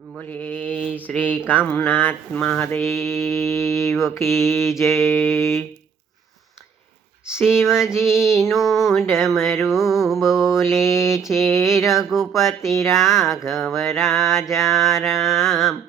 બોલે શ્રી કામનાથ મહાદેવ કી જય. શિવજીનું ડમરું બોલે છે રઘુપતિ રાઘવ રાજા રામ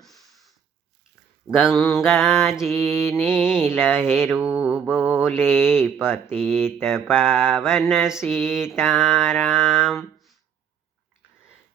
ગંગાજીને લહેરું બોલે પતિત પાવન સીતારામ.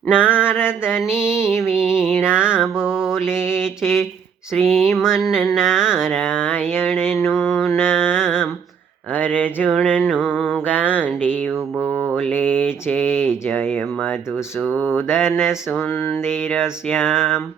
નારદની વીણા બોલે છે શ્રીમન નારાયણનું નામ. અર્જુનનું ગાંડિયું બોલે છે, જય મધુસૂદન સુંદર શ્યામ.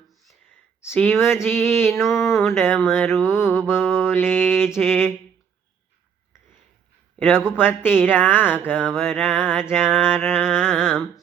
શિવજીનું ડમરું બોલે છે, રઘુપતિ રાઘવ રાજા રામ.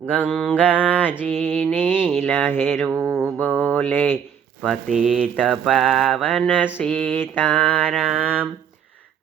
ગંગાજીને લહેરું બોલે પતિત પાવન સીતારામ.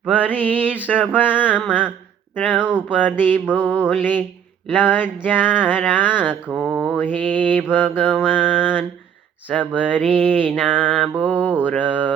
ભરી સભામાં દ્રૌપદી બોલે, લજ્જા રાખો હે ભગવાન. સબરીના બોર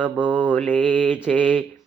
બોલે છે,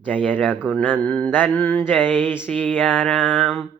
જય રઘુનંદન, જય સિયારામ.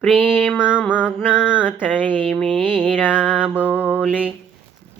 પ્રેમ મગ્ન થઈ મીરા બોલે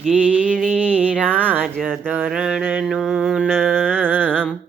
ગિરિરાજ ધરણનું નામ.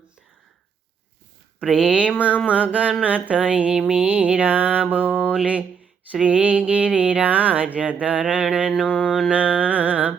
પ્રેમ મગન થઈ મીરા બોલે શ્રી ગિરિરાજ ધરણનું નામ.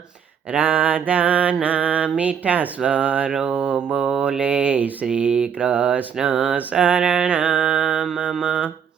રાધાના મીઠા સ્વરો બોલે શ્રી કૃષ્ણ શરણામમાં.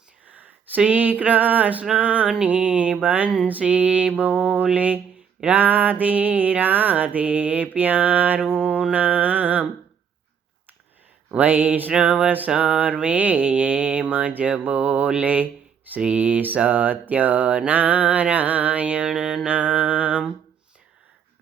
શ્રી કૃષ્ણની બંસી બોલે, રાધે રાધે પ્યારું નામ. વૈષ્ણવ સર્વે એમ બોલે, શ્રી સત્યનારાયણ નામ.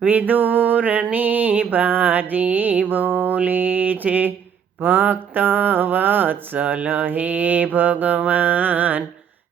વિદુરની ભાજી બોલે છે ભક્ત વત્સલ હે ભગવાન.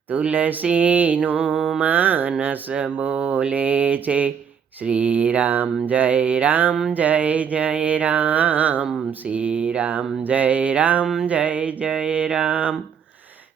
તુલસીનું માનસ બોલે છે. શ્રી રામ જય રામ, જય જય રામ. શ્રી રામ જય રામ, જય જય રામ.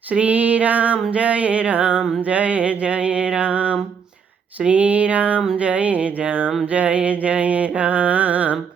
શ્રી રામ જય રામ, જય જય રામ. શ્રી રામ જય રામ, જય જય રામ.